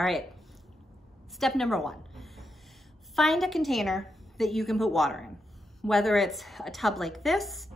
All right, step number one, find a container that you can put water in, whether it's a tub like this,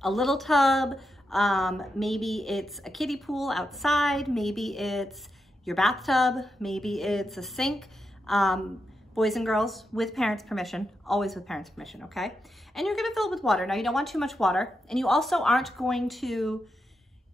a little tub, um, maybe it's a kiddie pool outside, maybe it's your bathtub, maybe it's a sink, um, boys and girls with parents' permission, always with parents' permission, okay? And you're gonna fill it with water. Now you don't want too much water, and you also aren't going to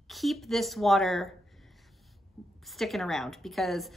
keep this water sticking around because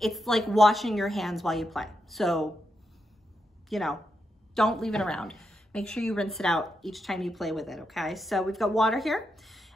it's like washing your hands while you play. So, you know, don't leave it around. Make sure you rinse it out each time you play with it, okay? So we've got water here,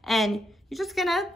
and you're just gonna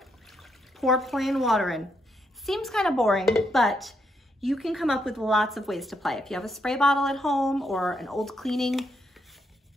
pour plain water in. Seems kind of boring, but you can come up with lots of ways to play. If you have a spray bottle at home or an old cleaning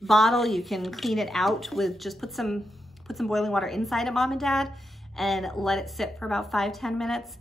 bottle, you can clean it out with just put some put some boiling water inside it, mom and dad, and let it sit for about five ten minutes.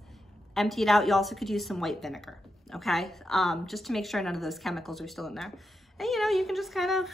Empty it out. You also could use some white vinegar, okay? Um, just to make sure none of those chemicals are still in there. And you know, you can just kind of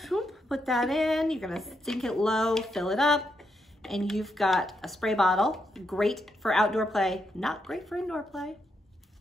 put that in. You're gonna sink it low, fill it up, and you've got a spray bottle. Great for outdoor play, not great for indoor play.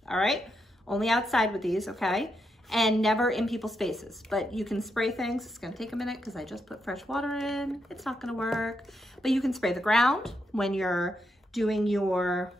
All right, only outside with these, okay? And never in people's faces, but you can spray things. It's gonna take a minute because I just put fresh water in. It's not gonna work, but you can spray the ground when you're doing your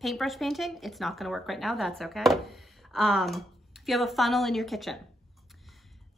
paintbrush painting. It's not gonna work right now, that's okay. Um, if you have a funnel in your kitchen,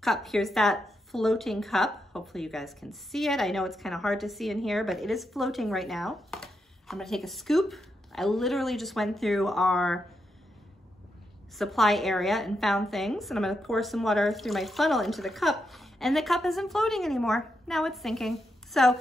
cup, here's that floating cup. Hopefully you guys can see it. I know it's kind of hard to see in here, but it is floating right now. I'm gonna take a scoop. I literally just went through our supply area and found things. And I'm gonna pour some water through my funnel into the cup and the cup isn't floating anymore. Now it's sinking. So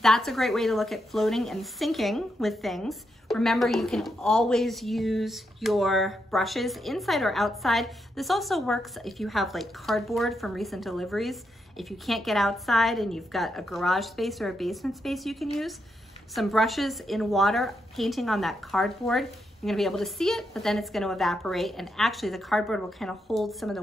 that's a great way to look at floating and sinking with things. Remember, you can always use your brushes inside or outside. This also works if you have like cardboard from recent deliveries. If you can't get outside and you've got a garage space or a basement space you can use, some brushes in water, painting on that cardboard, you're gonna be able to see it, but then it's gonna evaporate. And actually the cardboard will kind of hold some of the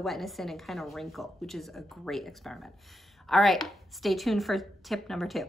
wetness in and kind of wrinkle, which is a great experiment. All right, stay tuned for tip number two.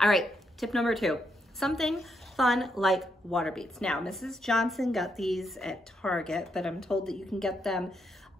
All right, tip number two, something fun like water beads. Now, Mrs. Johnson got these at Target, but I'm told that you can get them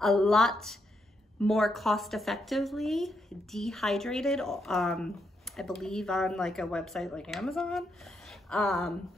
a lot more cost effectively dehydrated, um, I believe on like a website like Amazon. Um,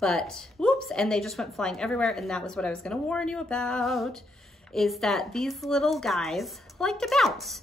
but whoops, and they just went flying everywhere. And that was what I was gonna warn you about, is that these little guys like to bounce.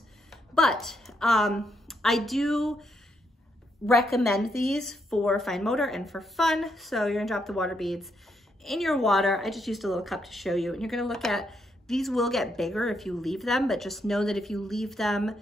But um, I do recommend these for fine motor and for fun. So you're gonna drop the water beads in your water. I just used a little cup to show you. And you're gonna look at, these will get bigger if you leave them, but just know that if you leave them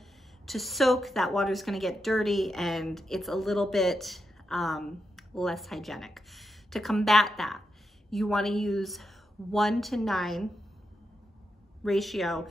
to soak, that water is gonna get dirty and it's a little bit um, less hygienic. To combat that, you wanna use one to nine ratio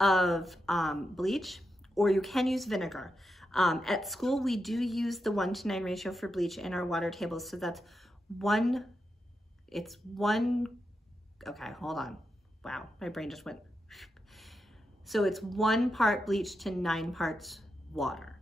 of um, bleach, or you can use vinegar. Um, at school, we do use the one to nine ratio for bleach in our water tables. So that's one, it's one, okay, hold on. Wow, my brain just went. So it's one part bleach to nine parts water.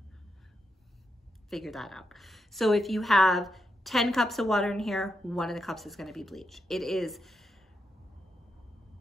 Figure that out. So if you have 10 cups of water in here, one of the cups is gonna be bleach. It is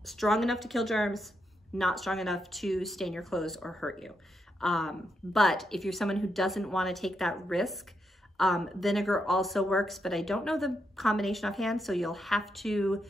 strong enough to kill germs, not strong enough to stain your clothes or hurt you. Um, but if you're someone who doesn't wanna take that risk, um, vinegar also works, but I don't know the combination offhand, so you'll have to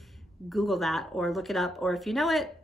Google that or look it up, or if you know it,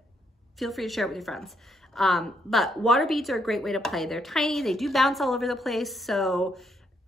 feel free to share it with your friends. Um, but water beads are a great way to play. They're tiny, they do bounce all over the place, so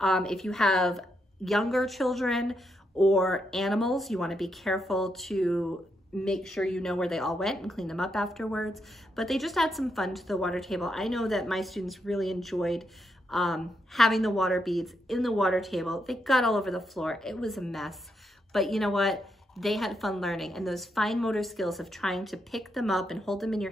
um, if you have younger children or animals, you wanna be careful to make sure you know where they all went and clean them up afterwards. But they just add some fun to the water table. I know that my students really enjoyed um, having the water beads in the water table. They got all over the floor. It was a mess. But you know what? They had fun learning. And those fine motor skills of trying to pick them up and hold them in your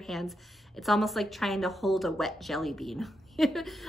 hands, it's almost like trying to hold a wet jelly bean.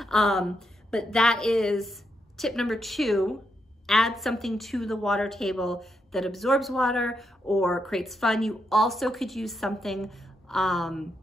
um, but that is tip number two add something to the water table that absorbs water or creates fun. You also could use something um,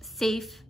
safe,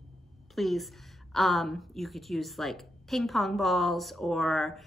please. Um, you could use like ping pong balls or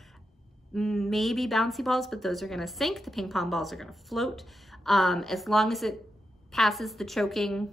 maybe bouncy balls, but those are gonna sink. The ping pong balls are gonna float. Um, as long as it passes the choking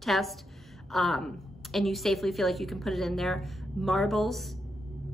test um, and you safely feel like you can put it in there, marbles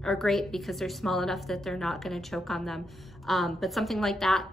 are great because they're small enough that they're not gonna choke on them. Um, but something like that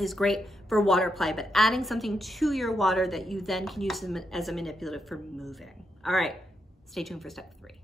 is great for water play, but adding something to your water that you then can use as a manipulative for moving. All right, stay tuned for step three.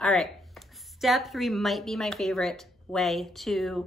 All right, step three might be my favorite way to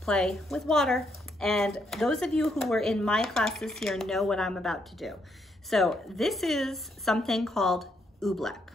play with water. And those of you who were in my class this year know what I'm about to do. So this is something called oobleck.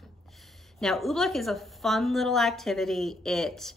Now, oobleck is a fun little activity. It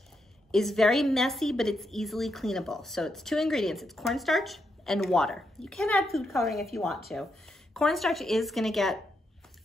is very messy, but it's easily cleanable. So it's two ingredients. It's cornstarch and water. You can add food coloring if you want to. Cornstarch is gonna get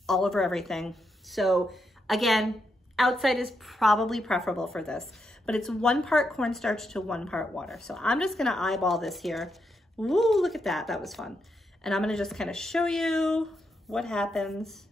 all over everything. So again, outside is probably preferable for this, but it's one part cornstarch to one part water. So I'm just gonna eyeball this here. Ooh, look at that, that was fun. And I'm gonna just kind of show you what happens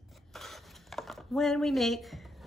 when we make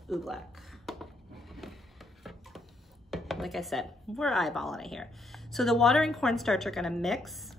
oobleck like I said, we're eyeballing it here. So the water and cornstarch are gonna mix.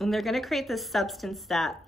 And they're gonna create this substance that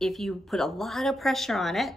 if you put a lot of pressure on it,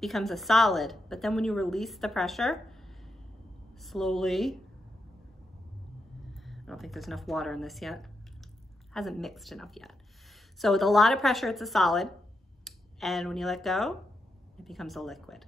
becomes a solid. But then when you release the pressure, slowly, I don't think there's enough water in this yet. Hasn't mixed enough yet. So with a lot of pressure, it's a solid. And when you let go, it becomes a liquid.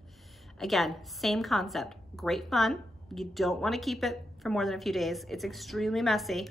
Again, same concept, great fun. You don't wanna keep it for more than a few days. It's extremely messy.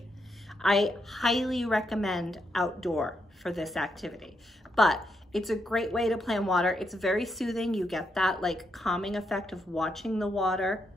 I highly recommend outdoor for this activity, but it's a great way to play in water. It's very soothing. You get that like calming effect of watching the water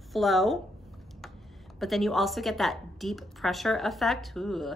flow, but then you also get that deep pressure effect ooh,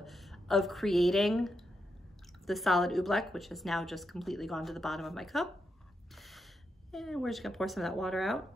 of creating the solid oobleck, which has now just completely gone to the bottom of my cup. And we're just gonna pour some of that water out.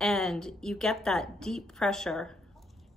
And you get that deep pressure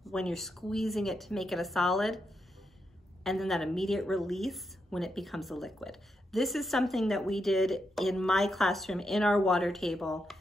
when you're squeezing it to make it a solid, and then that immediate release when it becomes a liquid. This is something that we did in my classroom in our water table,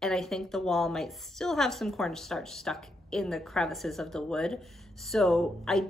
and I think the wall might still have some cornstarch stuck in the crevices of the wood. So I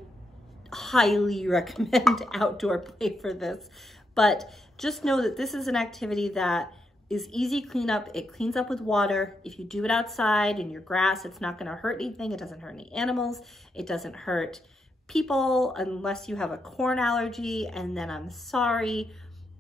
highly recommend outdoor play for this. But just know that this is an activity that is easy cleanup. It cleans up with water. If you do it outside in your grass, it's not gonna hurt anything. It doesn't hurt any animals. It doesn't hurt people unless you have a corn allergy. And then I'm sorry,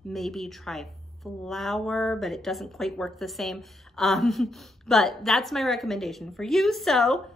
maybe try flour, but it doesn't quite work the same. Um, but that's my recommendation for you. So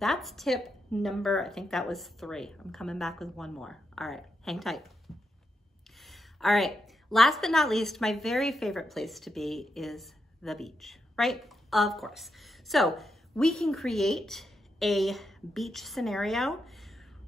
that's tip number, I think that was three. I'm coming back with one more. All right, hang tight. All right, last but not least, my very favorite place to be is the beach, right? Of course. So we can create a beach scenario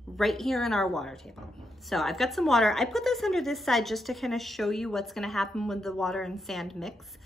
right here in our water table. So I've got some water. I put this under this side just to kind of show you what's gonna happen when the water and sand mix.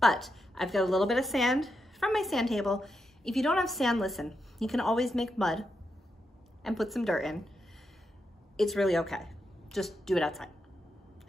But I've got a little bit of sand from my sand table. If you don't have sand, listen, you can always make mud and put some dirt in. It's really okay. Just do it outside.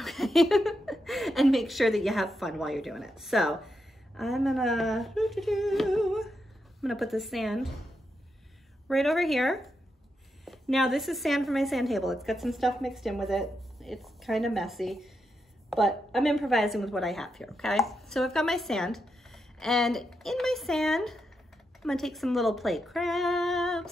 Okay. and make sure that you have fun while you're doing it. So I'm gonna, I'm gonna put the sand right over here. Now this is sand from my sand table. It's got some stuff mixed in with it. It's kind of messy, but I'm improvising with what I have here, okay? So I've got my sand, and in my sand, I'm gonna take some little plate crabs,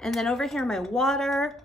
And then over here, my water,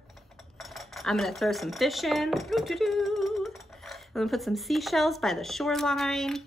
I'm gonna throw some fish in. I'm gonna put some seashells by the shoreline.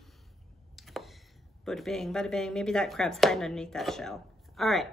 Bada bing, bada bing. Maybe that crab's hiding underneath that shell. All right,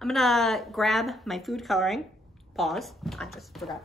I'm gonna grab my food coloring. Pause, I just forgot.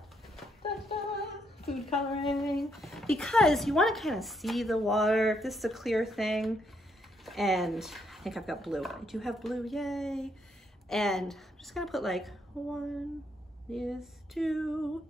Da, da, food coloring. Because you wanna kind of see the water. If This is a clear thing. And I think I've got blue. I do have blue, yay. And I'm just gonna put like one, is two.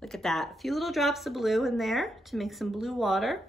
Look at that, a few little drops of blue in there to make some blue water.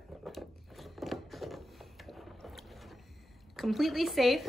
Completely safe.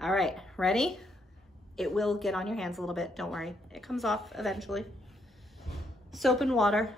All right, ready? It will get on your hands a little bit, don't worry. It comes off eventually. Soap and water.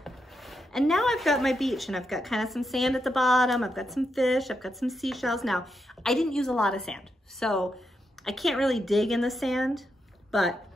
And now I've got my beach and I've got kind of some sand at the bottom. I've got some fish, I've got some seashells. Now, I didn't use a lot of sand, so I can't really dig in the sand, but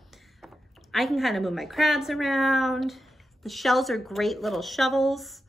I can kind of move my crabs around. The shells are great little shovels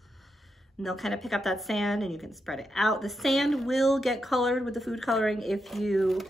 and they'll kind of pick up that sand and you can spread it out. The sand will get colored with the food coloring if you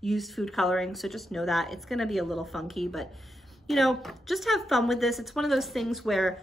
use food coloring, so just know that. It's gonna be a little funky, but you know, just have fun with this. It's one of those things where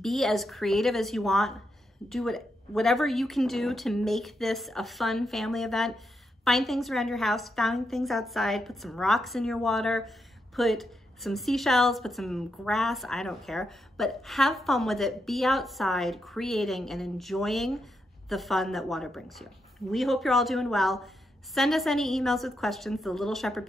be as creative as you want. Do what, whatever you can do to make this a fun family event. Find things around your house, find things outside, put some rocks in your water, put some seashells, put some grass, I don't care, but have fun with it. Be outside creating and enjoying the fun that water brings you. We hope you're all doing well. Send us any emails with questions, the Little Shepherd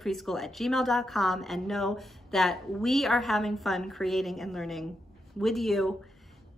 Preschool at gmail.com, and know that we are having fun creating and learning with you,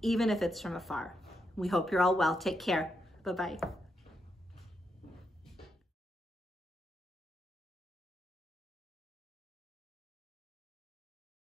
even if it's from afar. We hope you're all well. Take care. Bye-bye.